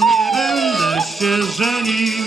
Nie będę się żenił,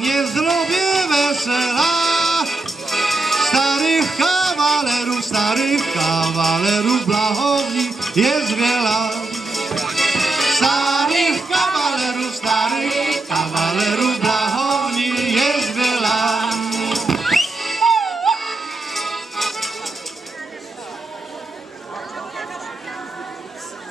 nie zrobię wesela. Starych kawalerów, starych kawalerów blachowni. Jest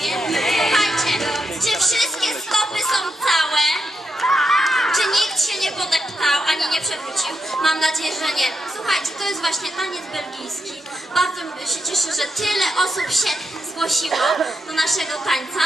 sobie. Słuchajcie, czy wszystkie stopy są całe? Czy nikt się nie podeptał ani nie przewrócił? Mam nadzieję, że nie. Słuchajcie, to jest właśnie taniec belgijski. Bardzo się cieszę, że tyle osób się zgłosiło do naszego tańca.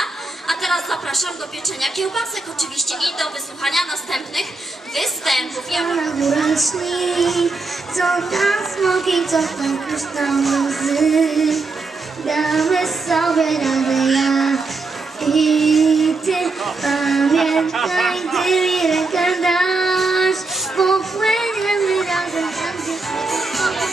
A teraz zapraszam do pieczenia kiełbasek oczywiście i do wysłuchania następnych występów. Ja... Co tam smoki, co tam kryształ łzy Dame soberanía.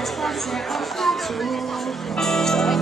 Let's go to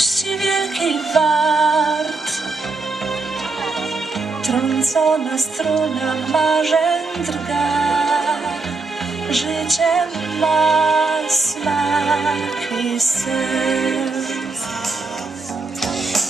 miłości wielkiej wart. Trącona struna marzeń drga, życie ma smak i syf.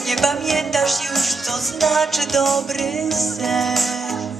Nie pamiętasz już, co znaczy dobry sen.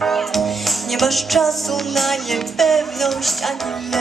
Nie masz czasu na niepewność ani lek.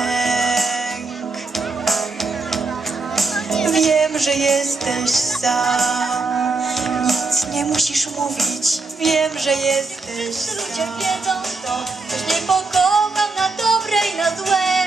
Że jesteś sam. Nic nie musisz mówić. Wiem, że jesteś. Ludzie wiedzą to, ktoś mnie pokochał na dobre i na złe.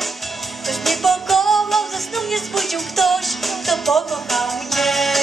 Ktoś mnie pokochał, ze snu mnie zbudził ktoś, kto pokochał mnie.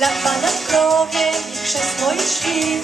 Lampa nad krowiem i krzesło i drzwi.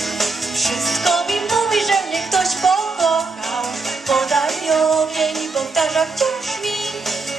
Wszystko mi mówi, że mnie ktoś pokochał. Podaj ogień i powtarza wciąż mi,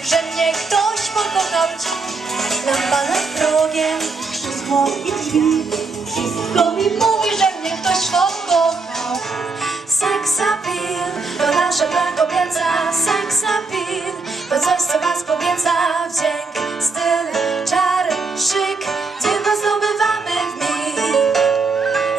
że mnie ktoś pokochał dziś. Lampa nad progiem, krzesło i drzwi. Wszystko mi mówi, że mnie ktoś pokochał. Seks appeal to nasza broń kobieca Seks appeal to coś, co was podnieca Wdzięk, styl, czar, szyk Tylko zdobywamy w mig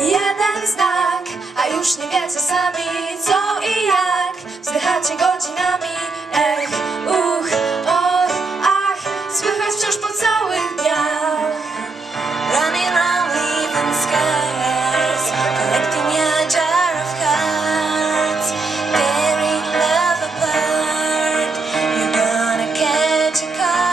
Jeden znak, a już nie wiecie sami Co i jak Wzdychacie godzinami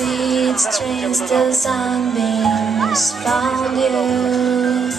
Sweet dreams, the sunbeams found you.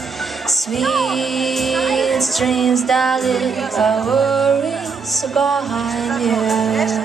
Sweet dreams that leave our worries behind you.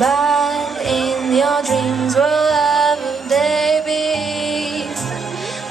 But in your dreams, wherever they be,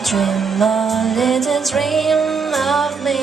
dream a little dream of me.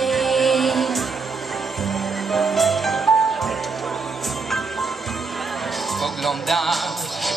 spoglądam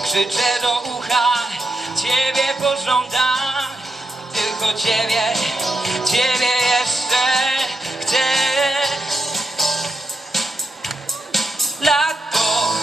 Krzyczę do ucha, ciebie pożądam Tylko ciebie, ciebie jeszcze chcę. Lato,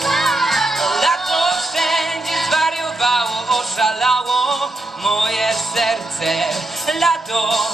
lato wszędzie zwariowało, oszalało moje serce. Lato,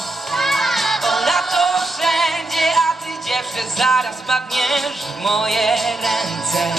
lato wszędzie, a ty dziewczę zaraz padniesz w moje ręce.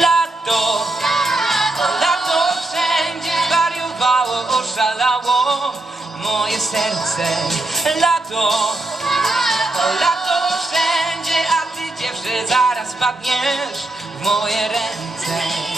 Lato, lato moje serce. Lato, lato wszędzie, a ty dziewczę zaraz padniesz w moje ręce.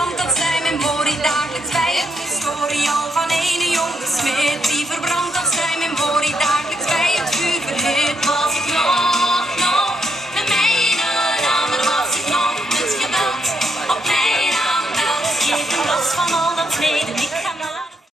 Want dat zijn mijn memorie dagelijks bij het historie al van ene jongens.